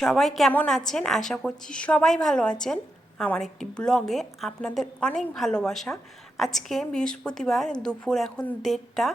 সবাই কেমন আছেন? আশা করছি সবাই ভালো আছেন। আমার একটি ব্লগে আপনাদের অনেক ভালোবাসা। আজকে বৃহস্পতিবার, দুপুর এখন দেড়টা।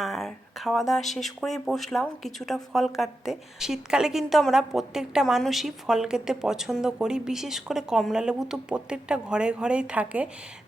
আর খাওয়া দাওয়া শেষ করেই বসলাম কিছুটা ফল কাটতে। শীতকালে কিন্তু আমরা প্রত্যেকটা মানুষই ফল খেতে পছন্দ করি, বিশেষ করে কমলা লেবু তো প্রত্যেকটা ঘরে ঘরেই থাকে।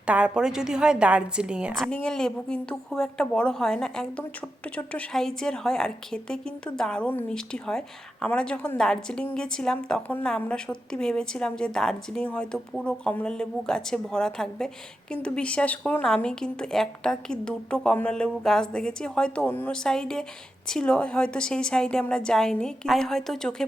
তারপরে যদি হয় দার্জিলিংয়ে। দার্জিলিংয়ের লেবু কিন্তু খুব একটা বড় হয় না, একদম ছোট্ট ছোট্ট সাইজের হয় আর খেতে কিন্তু দারুণ মিষ্টি হয়। আমরা যখন দার্জিলিং গেছিলাম তখন না আমরা সত্যি ভেবেছিলাম যে দার্জিলিং হয়তো পুরো কমলা লেবু গাছে ভরা থাকবে। কিন্তু বিশ্বাস করুন আমি কিন্তু একটা কি দুটো কমলা লেবু গাছ দেখেছি হয়তো অন্য সাইডে ছিল, হয়তো সেই সাইডে আমরা যাইনি আর হয়তো চোখে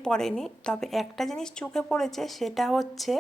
পড়েনি, তবে একটা জিনিস চোখে পড়েছে, সেটা হচ্ছে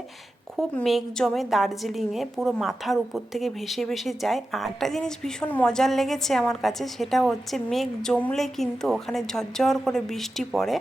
খুব মেঘ জমে দার্জিলিংয়ে পুরো মাথার উপর থেকে ভেসে ভেসে যায়। আর একটা জিনিস ভীষণ মজার লেগেছে আমার কাছে, সেটা হচ্ছে মেঘ জমলে কিন্তু ওখানে ঝরঝর করে বৃষ্টি পড়ে,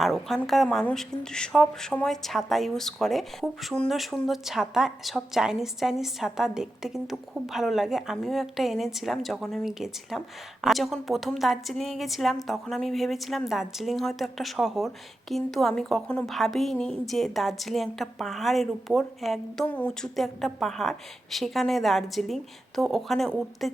আর ওখানকার মানুষ কিন্তু সব সময় ছাতা ইউজ করে। খুব সুন্দর সুন্দর ছাতা, সব চাইনিজ চাইনিজ ছাতা দেখতে কিন্তু খুব ভালো লাগে। আমিও একটা এনেছিলাম যখন আমি গেছিলাম। আর যখন প্রথম দার্জিলিংয়ে গেছিলাম তখন আমি ভেবেছিলাম দার্জিলিং হয়তো একটা শহর, কিন্তু আমি কখনো ভাবিনি যে দার্জিলিং একটা পাহাড়ের উপর, একদম উঁচুতে একটা পাহাড়, সেখানে দার্জিলিং। তো ওখানে উঠতে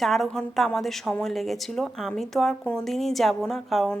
চার ঘণ্টা আমাদের সময় লেগেছিল। আমি তো আর কোনো দিনই যাব না, কারণ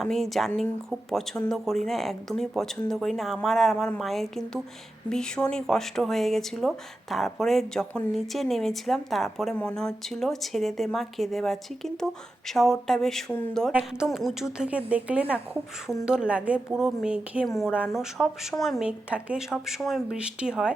আমি জার্নি খুব পছন্দ করি না, একদমই পছন্দ করি না। আমার আর আমার মায়ের কিন্তু ভীষণই কষ্ট হয়ে গেছিল। তারপরে যখন নিচে নেমেছিলাম, তারপরে মনে হচ্ছিল, ছেড়ে দে মা, কেঁদে বাঁচি। কিন্তু শহরটা বেশ সুন্দর। একদম উঁচু থেকে দেখলে না খুব সুন্দর লাগে। পুরো মেঘে মোড়ানো, সব সময় মেঘ থাকে, সব সময় বৃষ্টি হয়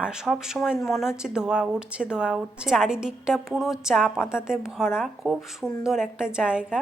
আর সব সময় মনে হচ্ছে ধোয়া উঠছে ধোয়া উঠছে। চারিদিকটা পুরো চা পাতাতে ভরা, খুব সুন্দর একটা জায়গা।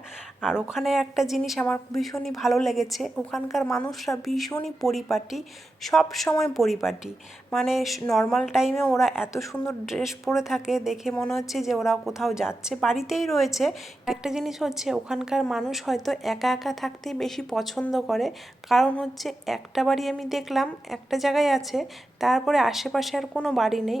আর ওখানে একটা জিনিস আমার ভীষণই ভালো লেগেছে, ওখানকার মানুষরা ভীষণই পরিপাটি, সব সময় পরিপাটি। মানে নর্মাল টাইমে ওরা এত সুন্দর ড্রেস পরে থাকে, দেখে মনে হচ্ছে যে ওরা কোথাও যাচ্ছে, বাড়িতেই রয়েছে। একটা জিনিস হচ্ছে ওখানকার মানুষ হয়তো একা একা থাকতেই বেশি পছন্দ করে। কারণ হচ্ছে একটা বাড়ি আমি দেখলাম, একটা জায়গায় আছে তারপরে আশেপাশে আর কোনো বাড়ি নেই।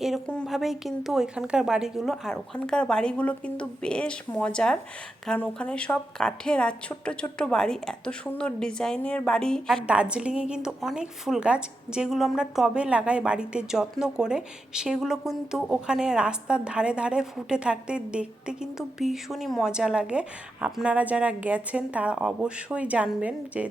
এরকমভাবেই কিন্তু ওইখানকার বাড়িগুলো। আর ওখানকার বাড়িগুলো কিন্তু বেশ মজার। কারণ ওখানে সব কাঠের আর ছোট্ট ছোট্ট বাড়ি। এত সুন্দর ডিজাইনের বাড়ি। আর দার্জিলিংয়ে কিন্তু অনেক ফুল গাছ, যেগুলো আমরা টবে লাগাই বাড়িতে যত্ন করে। সেগুলো কিন্তু ওখানে রাস্তার ধারে ধারে ফুটে থাকতে দেখতে কিন্তু ভীষণই মজা লাগে। আপনারা যারা গেছেন, তারা অবশ্যই জানবেন যে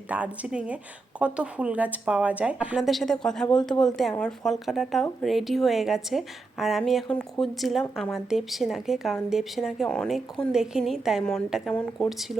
দার্জিলিংয়ে কত ফুল গাছ পাওয়া যায়। আপনাদের সাথে কথা বলতে বলতে আমার ফল কাটাটাও রেডি হয়ে গেছে। আর আমি এখন খুঁজছিলাম আমার দেবসেনাকে, কারণ দেবসেনাকে অনেকক্ষণ দেখিনি, তাই মনটা কেমন করছিল।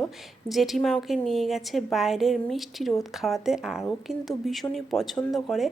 জেঠিমা ওকে নিয়ে গেছে বাইরের মিষ্টি রোদ খাওয়াতে আরও কিন্তু ভীষণই পছন্দ করে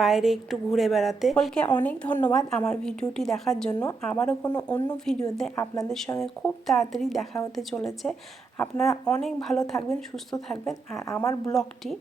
বাইরে একটু ঘুরে বেড়াতে। সকলকে অনেক ধন্যবাদ আমার ভিডিওটি দেখার জন্য। আবারও কোনো অন্য ভিডিওতে আপনাদের সঙ্গে খুব তাড়াতাড়ি দেখা হতে চলেছে। আপনারা অনেক ভালো থাকবেন, সুস্থ থাকবেন। আর আমার ব্লগটি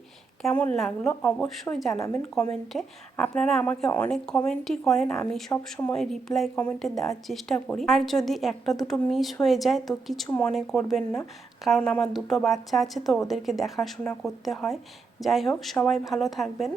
কেমন লাগল অবশ্যই জানাবেন কমেন্টে। আপনারা আমাকে অনেক কমেন্টই করেন, আমি সব সময় রিপ্লাই কমেন্টে দেওয়ার চেষ্টা করি। আর যদি একটা দুটো মিস হয়ে যায় তো কিছু মনে করবেন না, কারণ আমার দুটো বাচ্চা আছে তো ওদেরকে দেখাশোনা করতে হয়। যাই হোক, সবাই ভালো থাকবেন।